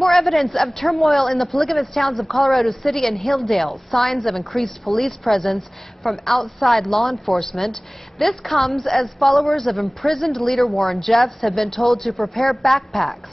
More evidence of turmoil in the polygamous towns of Colorado City and Hildale. Signs of increased police presence from outside law enforcement. This comes as followers of imprisoned leader Warren Jeffs have been told to prepare backpacks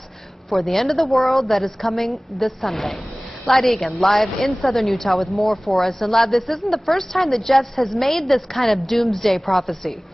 for the end of the world that is coming this Sunday. Ladd Egan live in southern Utah with more for us. And Ladd, this isn't the first time that Jeffs has made this kind of doomsday prophecy.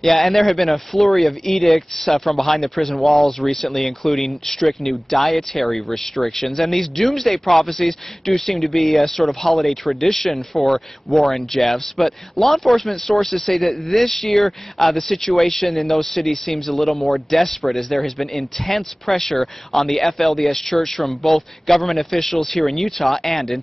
Yeah, and there have been a flurry of edicts uh, from behind the prison walls recently, including strict new dietary restrictions. And these doomsday prophecies do seem to be a sort of holiday tradition for Warren Jeffs. But law enforcement sources say that this year uh, the situation in those cities seems a little more desperate as there has been intense pressure on the FLDS Church from both government officials here in Utah and in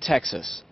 Texas.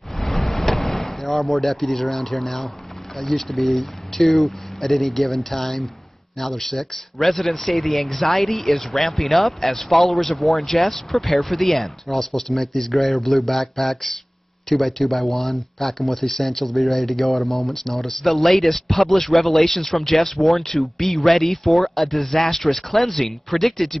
There are more deputies around here now. It used to be two at any given time. Now there's six. Residents say the anxiety is ramping up as followers of Warren Jeffs prepare for the end. We're all supposed to make these gray or blue backpacks two by two by one, pack them with essentials, be ready to go at a moment's notice. The latest published revelations from Jeffs warn to be ready for a disastrous cleansing predicted to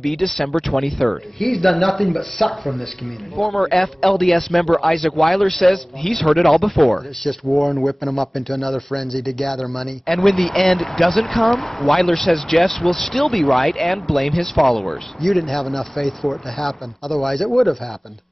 be December 23rd. He's done nothing but suck from this community. Former FLDS member Isaac Wyler says he's heard it all before. It's just Warren whipping them up into another frenzy to gather money. And when the end doesn't come, Wyler says Jeffs will still be right and blame his followers. You didn't have enough faith for it to happen. Otherwise, it would have happened.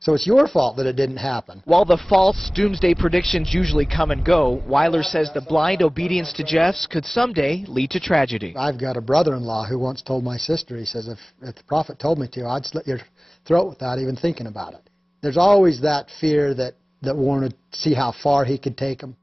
So it's your fault that it didn't happen. While the false doomsday predictions usually come and go, Wyler says the blind obedience to Jeffs could someday lead to tragedy. I've got a brother-in-law who once told my sister, he says, if, if the prophet told me to, I'd slit your throat without even thinking about it. There's always that fear that, that Warren to see how far he could take them.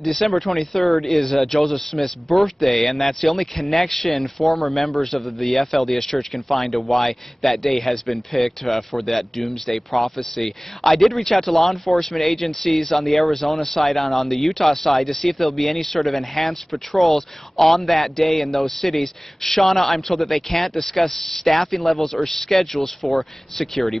December 23rd is uh, Joseph Smith's birthday, and that's the only connection former members of the FLDS Church can find to why that day has been picked uh, for that doomsday prophecy. I did reach out to law enforcement agencies on the Arizona side and on the Utah side to see if there'll be any sort of enhanced patrols on that day in those cities. Shauna, I'm told that they can't discuss staffing levels or schedules for security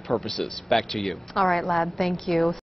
purposes. Back to you. All right, Ladd, thank you.